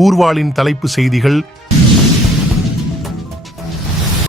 கூர்வாளின் தலைப்பு செய்திகள்.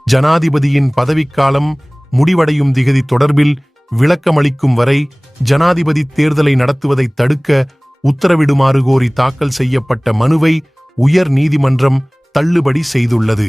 ஜனாதிபதியின் பதவிக்காலம் முடிவடையும் திகதி தொடர்பில் விளக்கமளிக்கும் வரை ஜனாதிபதி தேர்தலை நடத்துவதை தடுக்க உத்தரவிடுமாறு கோரி தாக்கல் செய்யப்பட்ட மனுவை உயர் நீதிமன்றம் தள்ளுபடி செய்துள்ளது.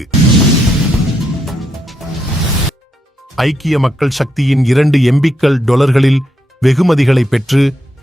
ஐக்கிய மக்கள் சக்தியின் இரண்டு எம்பிக்கள் டொலர்களில் வெகுமதிகளை பெற்று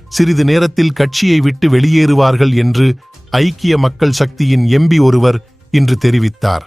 சிறிது நேரத்தில் கட்சியை விட்டு வெளியேறுவார்கள் என்று ஐக்கிய மக்கள் சக்தியின் எம்பி ஒருவர் இன்று தெரிவித்தார்.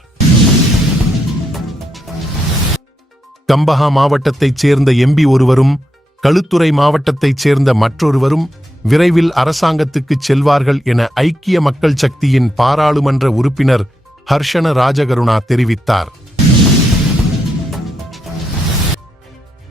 கம்பஹா மாவட்டத்தைச் சேர்ந்த எம்பி ஒருவரும் களுத்துறை மாவட்டத்தைச் சேர்ந்த மற்றொருவரும் விரைவில் அரசாங்கத்துக்கு செல்வார்கள் என ஐக்கிய மக்கள் சக்தியின் பாராளுமன்ற உறுப்பினர் ஹர்ஷன ராஜகருணா தெரிவித்தார்.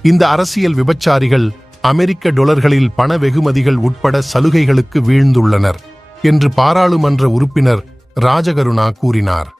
இந்த அரசியல் விபச்சாரிகள் அமெரிக்க டொலர்களில் பண வெகுமதிகள் உட்பட சலுகைகளுக்கு வீழ்ந்துள்ளனர் என்று பாராளுமன்ற உறுப்பினர் ராஜகருணா கூறினார்.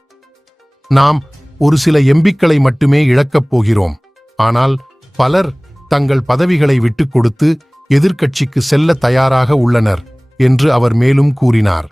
நாம் ஒரு சில எம்பிக்களை மட்டுமே இழக்கப் போகிறோம். ஆனால் பலர் தங்கள் பதவிகளை விட்டுக் கொடுத்து எதிர்க்கட்சிக்கு செல்ல தயாராக உள்ளனர் என்று அவர் மேலும் கூறினார்.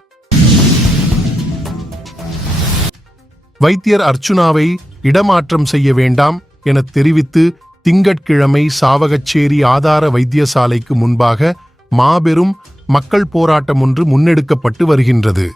வைத்தியர் அர்ச்சுனாவை இடமாற்றம் செய்ய வேண்டாம் என தெரிவித்து திங்கட்கிழமை சாவகச்சேரி ஆதார வைத்தியசாலைக்கு முன்பாக மாபெரும் மக்கள் போராட்டம் ஒன்று முன்னெடுக்கப்பட்டு வருகின்றது.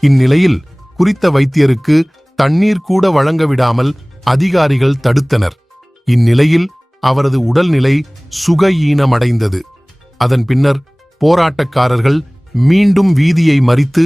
இந்நிலையில் குறித்த வைத்தியருக்கு தண்ணீர் கூட வழங்க விடாமல் அதிகாரிகள் தடுத்தனர். இந்நிலையில் அவரது உடல்நிலை சுகஈனமடைந்தது அதன் பின்னர் போராட்டக்காரர்கள் மீண்டும் வீதியை மறித்து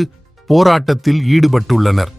போராட்டத்தில் ஈடுபட்டுள்ளனர்.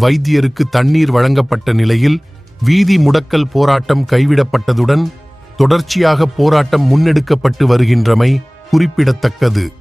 வைத்தியருக்கு தண்ணீர் வழங்கப்பட்ட நிலையில் வீதி முடக்கல் போராட்டம் கைவிடப்பட்டதுடன் தொடர்ச்சியாக போராட்டம் முன்னெடுக்கப்பட்டு வருகின்றமை குறிப்பிடத்தக்கது.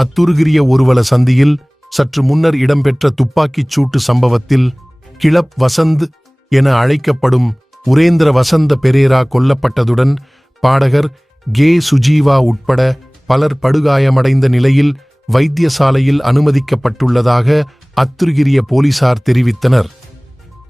அத்துருகிரிய ஒருவல சந்தியில் சற்று முன்னர் இடம்பெற்ற துப்பாக்கிச் சூட்டு சம்பவத்தில் கிளப் வசந்த் என அழைக்கப்படும் உரேந்திர வசந்த பெரேரா கொல்லப்பட்டதுடன் பாடகர் கே. சுஜீவா உட்பட பலர் படுகாயமடைந்த நிலையில் வைத்தியசாலையில் அனுமதிக்கப்பட்டுள்ளதாக அத்துருகிரிய போலீசார் தெரிவித்தனர்.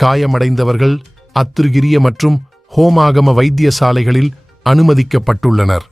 காயமடைந்தவர்கள் அத்துருகிரிய மற்றும் ஹோமாகம வைத்தியசாலைகளில் அனுமதிக்கப்பட்டுள்ளனர்.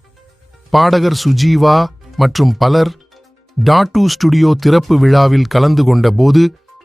பாடகர் சுஜீவா மற்றும் பலர் டாட்டூ ஸ்டுடியோ திறப்பு விழாவில் கலந்து கொண்ட போது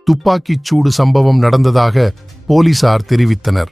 துப்பாக்கிச் சூடு சம்பவம் நடந்ததாக போலீசார் தெரிவித்தனர்.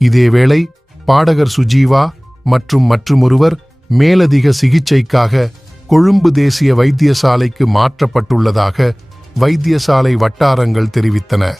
இதேவேளை பாடகர் சுஜீவா மற்றும் மற்றுமொருவர் மேலதிக சிகிச்சைக்காக கொழும்பு தேசிய வைத்தியசாலைக்கு மாற்றப்பட்டுள்ளதாக வைத்தியசாலை வட்டாரங்கள் தெரிவித்தன.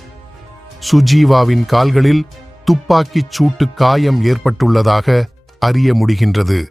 சுஜீவாவின் கால்களில் துப்பாக்கிச் சூட்டு காயம் ஏற்பட்டுள்ளதாக அறிய முடிகின்றது.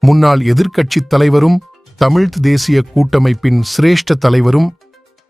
முன்னாள் எதிர்க்கட்சித் தலைவரும் தமிழ்த் தேசிய கூட்டமைப்பின் சிரேஷ்ட தலைவரும்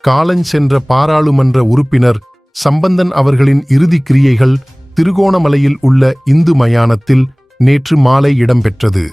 காலஞ்சென்ற பாராளுமன்ற உறுப்பினர் சம்பந்தன் அவர்களின் இறுதி கிரியைகள் திருகோணமலையில் உள்ள இந்து மயானத்தில் நேற்று மாலை இடம்பெற்றது.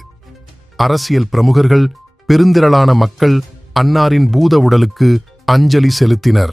அரசியல் பிரமுகர்கள் பெருந்திரளான மக்கள் அன்னாரின் பூத உடலுக்கு அஞ்சலி செலுத்தினர்.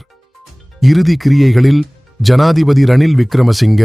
இறுதி கிரியைகளில் ஜனாதிபதி ரணில் விக்ரமசிங்க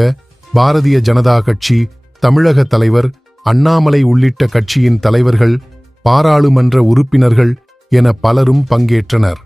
பாரதிய ஜனதா கட்சி தமிழக தலைவர் அண்ணாமலை உள்ளிட்ட கட்சியின் தலைவர்கள் பாராளுமன்ற உறுப்பினர்கள் என பலரும் பங்கேற்றனர்.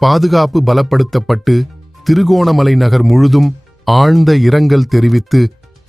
பாதுகாப்பு பலப்படுத்தப்பட்டு திருகோணமலை நகர் முழுதும் ஆழ்ந்த இரங்கல் தெரிவித்து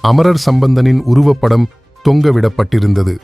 அமரர் சம்பந்தனின் உருவப்படம் தொங்கவிடப்பட்டிருந்தது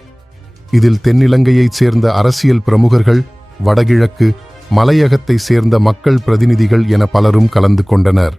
இதில் தென்னிலங்கையைச் சேர்ந்த அரசியல் பிரமுகர்கள் வடகிழக்கு மலையகத்தை சேர்ந்த மக்கள் பிரதிநிதிகள் என பலரும் கலந்து கொண்டனர்.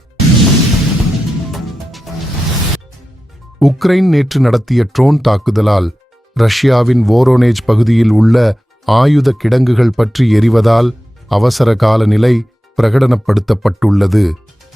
உக்ரைன் நேற்று நடத்திய ட்ரோன் தாக்குதலால் ரஷ்யாவின் வோரோனேஜ் பகுதியில் உள்ள ஆயுத கிடங்குகள் பற்றி எரிவதால் அவசர கால நிலை பிரகடனப்படுத்தப்பட்டுள்ளது.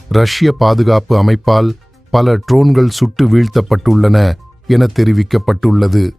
ரஷ்ய பாதுகாப்பு அமைப்பால் பல ட்ரோன்கள் சுட்டு வீழ்த்தப்பட்டுள்ளன. என தெரிவிக்கப்பட்டுள்ளது.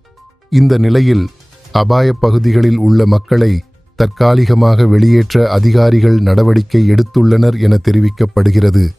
இந்த நிலையில் அபாய பகுதிகளில் உள்ள மக்களை தற்காலிகமாக வெளியேற்ற அதிகாரிகள் நடவடிக்கை எடுத்துள்ளனர் என தெரிவிக்கப்படுகிறது.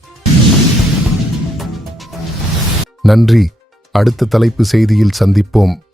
நன்றி. அடுத்த தலைப்பு செய்தியில் சந்திப்போம்.